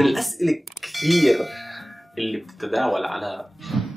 من الأسئلة كثير اللي بتتداول على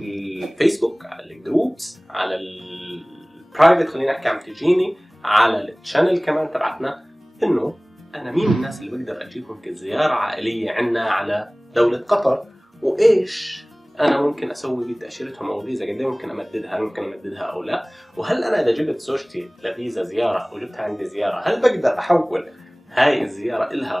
الفيسبوك على ال groups على ال private خلينا نحكي عم تجيني على ال channel كمان تبعتنا إنه أنا مين الناس اللي بقدر أجيبهم كزيارة عائلية عنا على دولة قطر؟ وإيش أنا ممكن أسوي بتاشيرتهم أو فيزا؟ قد إيه ممكن أمددها؟ ممكن أمددها أو لا؟ وهل أنا إذا جبت زوجتي لفيزا زيارة وجبتها عندي زيارة هل بقدر أحول هاي الزيارة إلها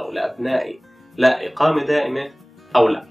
ولابنائي لا إقامة دائمة أو لا.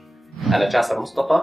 أنا جاسر مصطفى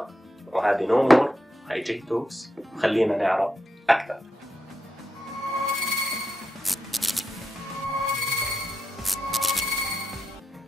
وهذه نومور هاي J Talks خلينا نعرف أكثر.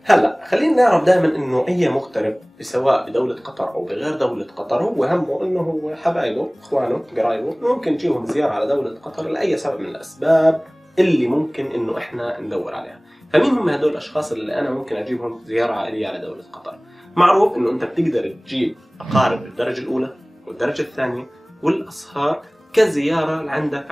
هلا خلينا نعرف دائما إنه أي مغترب سواء بدولة قطر أو بغير دولة قطر هو همه إنه هو حبايبه إخوانه قرايبه ممكن تجيهم زيارة على دولة قطر لأي سبب من الأسباب اللي ممكن إنه إحنا ندور عليها. فمين هم هدول الأشخاص اللي أنا ممكن أجيبهم زيارة عائلية على دولة قطر؟ معروف إنه أنت بتقدر تجيب أقارب الدرجة الأولى والدرجة الثانية والاصهار كزيارة عندك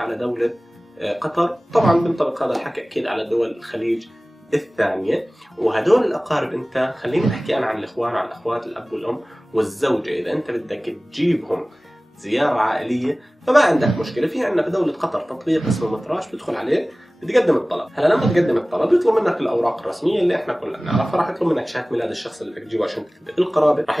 على دولة آه، قطر. طبعا بينطبق هذا الحكي أكيد على دول الخليج الثانية. وهدول الأقارب أنت خليني أحكي أنا عن الإخوان وعن الأخوات الأب والأم والزوجة. إذا أنت بدك تجيبهم زيارة عائلية فما عندك مشكلة. في عندنا في دولة قطر تطبيق اسمه متراش بتدخل عليه. بتقدم الطلب. هلا لما تقدم الطلب يطلب منك الأوراق الرسمية اللي إحنا كلنا بنعرفها راح يطلب منك شهاده ميلاد الشخص اللي بدك تجيبه عشان تثبت القرابة. راح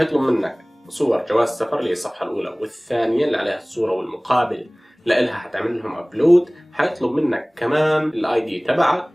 يطلب منك صور جواز سفر اللي هي الصفحة الأولى والثانية اللي عليها الصورة والمقابل لها حتعمل لهم upload حيطلب منك كمان ال ID تبعك.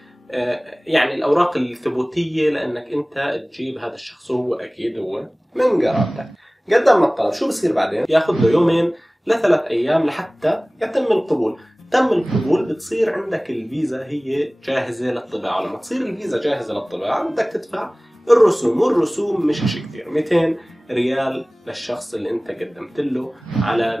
آه، يعني الأوراق الثبوتية لأنك أنت تجيب هذا الشخص. وهو أكيد هو من قرابتك. قدمنا الطلب. شو بصير بعدين؟ ياخذ له يومين لثلاث أيام لحتى يتم القبول. تم القبول بتصير عندك الفيزا هي جاهزة للطباعة. لما تصير الفيزا جاهزة للطباعة بدك تدفع الرسوم والرسوم مش شيء كثير. 200 ريال للشخص اللي انت قدمت له على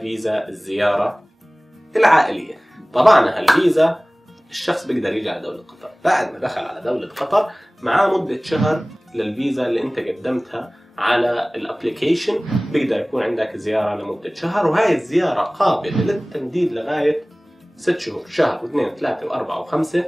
فيزا الزيارة العائلية. طبعا هالفيزا الشخص بيقدر يجي على دولة قطر. بعد ما دخل على دولة قطر معاه مدة شهر للفيزا اللي انت قدمتها على ال application بيقدر يكون عندك زيارة لمدة شهر وهاي الزيارة قابلة للتمديد لغاية ست شهور شهر واثنين وثلاثة وأربعة وخمسة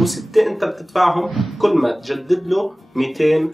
وستة انت بتدفعهم كل ما تجدد له 200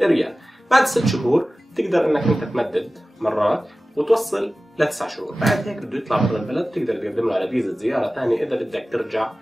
ريال. بعد ست شهور تقدر انك انت تمدد مرات وتوصل لتسع شهور. بعد هيك بده يطلع برا البلد تقدر تقدم له على فيزا زيارة ثانية إذا بدك ترجع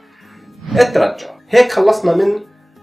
ترجع هيك خلصنا من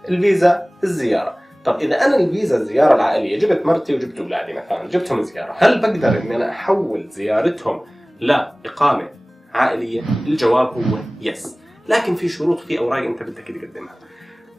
الفيزا الزيارة. طب إذا أنا الفيزا الزيارة العائلية جبت مرتي وجبت أولادي مثلا جبتهم زيارة هل بقدر إني أنا أحول زيارتهم لإقامة عائلية. الجواب هو يس لكن في شروط في أوراق أنت بدك تقدمها.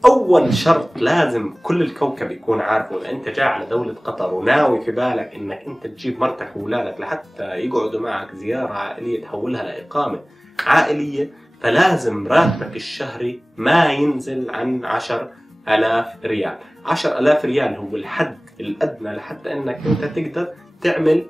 أول شرط لازم كل الكوكب يكون عارفه. إذا أنت جاي على دولة قطر وناوي في بالك إنك أنت تجيب مرتك واولادك لحتى يقعدوا معك زيارة عائلية تحولها لإقامة عائلية فلازم راتبك الشهري ما ينزل عن 10000 ريال. 10000 ريال هو الحد الأدنى لحتى إنك أنت تقدر تعمل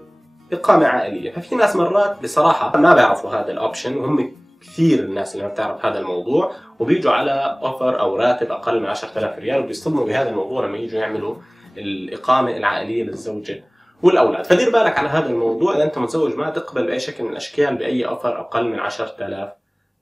إقامة عائلية. ففي ناس مرات بصراحة ما بيعرفوا هذا ال option وهم كثير الناس اللي ما بتعرف هذا الموضوع وبيجوا على offer أو راتب أقل من 10000 ريال وبيصطدموا بهذا الموضوع لما يجوا يعملوا الإقامة العائلية للزوجه والأولاد. فدير بالك على هذا الموضوع إذا أنت متزوج ما تقبل بأي شكل من الأشكال بأي offer أقل من 10000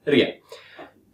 ريال.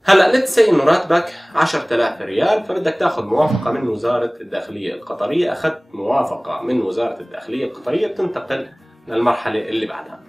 هلأ let's say إنه راتبك 10000 ريال فبدك تاخذ موافقة من وزارة الداخلية القطرية. أخذت موافقة من وزارة الداخلية القطرية بتنتقل للمرحلة اللي بعدها.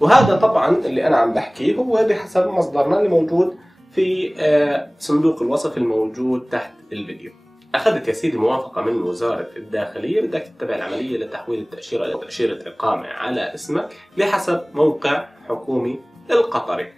وهذا طبعا اللي أنا عم بحكيه هو بحسب مصدرنا اللي موجود في آه، صندوق الوصف الموجود تحت الفيديو. أخذت يا سيدي موافقة من وزارة الداخلية بدك تتبع العملية لتحويل التأشيرة إلى تأشيرة اقامه على اسمك بحسب موقع حكومي القطري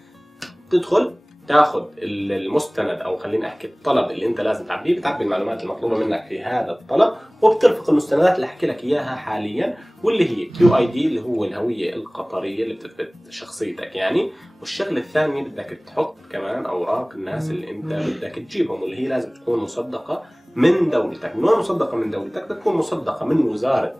تدخل تاخذ المستند أو خلينا أحكي الطلب اللي أنت لازم تعبيه بتعبي المعلومات المطلوبة منك في هذا الطلب وبترفق المستندات اللي أحكي لك إياها حاليا واللي هي كيو اي دي اللي هو الهوية القطرية اللي بتثبت شخصيتك يعني. والشغله الثانية بدك تحط كمان أوراق الناس اللي أنت بدك تجيبهم واللي هي لازم تكون مصدقة من دولتك، من وين مصدقة من دولتك؟ بدها تكون مصدقة من وزارة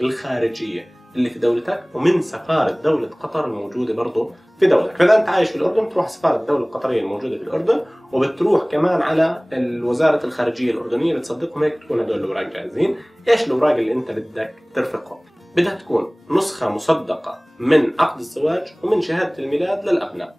الخارجية. اللي في دولتك ومن سفارة دولة قطر الموجودة برضه في دولتك، فإذا أنت عايش في الأردن بتروح سفارة الدولة القطرية الموجودة في الأردن وبتروح كمان على وزاره الخارجية الأردنية بتصدقهم هيك تكون هدول الأوراق جاهزين، إيش الأوراق اللي أنت بدك ترفقهم؟ بدها تكون نسخة مصدقة من عقد الزواج ومن شهادة الميلاد للأبناء.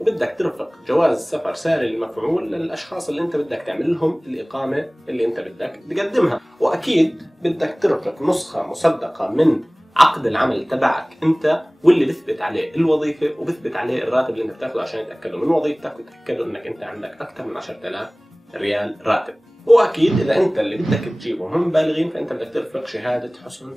وبدك ترفق جواز سفر ساري المفعول للأشخاص اللي أنت بدك تعمل لهم الإقامة اللي أنت بدك تقدمها وأكيد بدك ترفق نسخة مصدقة من عقد العمل تبعك انت واللي بثبت عليه الوظيفة وبثبت عليه الراتب اللي انت بتاخذه عشان يتأكدوا من وظيفتك ويتأكدوا انك انت عندك أكثر من 10000 ريال راتب. وأكيد إذا أنت اللي بدك تجيبهم هم بالغين فأنت بدك ترفق شهادة حسن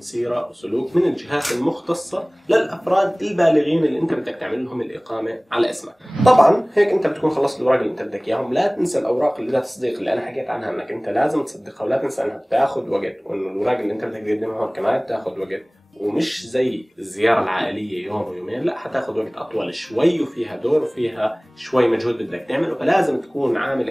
سيرة وسلوك من الجهات المختصة للأفراد البالغين اللي أنت بدك تعمل لهم الإقامة على اسمك. طبعا هيك أنت بتكون خلصت الاوراق اللي أنت بدك إياهم، لا تنسى الأوراق اللي لا تصديق اللي أنا حكيت عنها إنك أنت لازم تصدقها ولا تنسى إنها بتاخذ وقت وإنه الاوراق اللي أنت بدك تقدمها كمان بتاخذ وقت. ومش زي الزيارة العائلية يوم ويومين لا حتاخذ وقت أطول شوي وفيها دور وفيها شوي مجهود بدك تعمله فلازم تكون عامل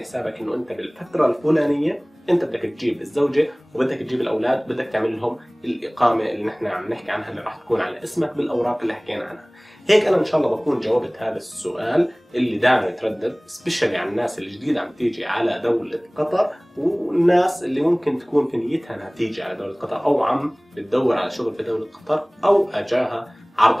حسابك إنه أنت بالفترة الفلانية أنت بدك تجيب الزوجة وبدك تجيب الأولاد بدك تعمل لهم الإقامة اللي نحن عم نحكي عنها اللي راح تكون على اسمك بالأوراق اللي حكينا عنها. هيك أنا إن شاء الله بكون جاوبت هذا السؤال اللي دائما يتردد specially على الناس اللي جديدة عم تيجي على دولة قطر والناس اللي ممكن تكون في نيتها إنها تيجي على دولة قطر أو عم بتدور على شغل في دولة قطر أو أجاها عرض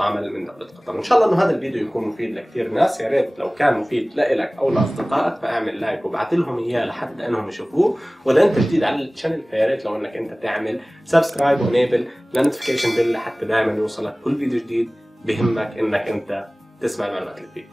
عمل من دولة قطر، إن شاء الله إنه هذا الفيديو يكون مفيد لكثير ناس، يا ريت لو كان مفيد لإلك أو لأصدقائك فأعمل like وابعث لهم إياه لحتى أنهم يشوفوه، وإذا أنت جديد على ال channel فيا ريت لو إنك أنت تعمل subscribe و enable ل notification bell لحتى دائما يوصلك كل فيديو جديد بهمك إنك أنت تسمع المعلومات اللي فيه.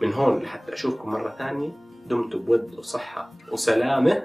من هون لحتى أشوفكم مرة ثانية دمتم بود وصحة وسلامة.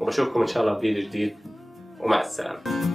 وبشوفكم إن شاء الله في فيديو جديد. ومع السلامة.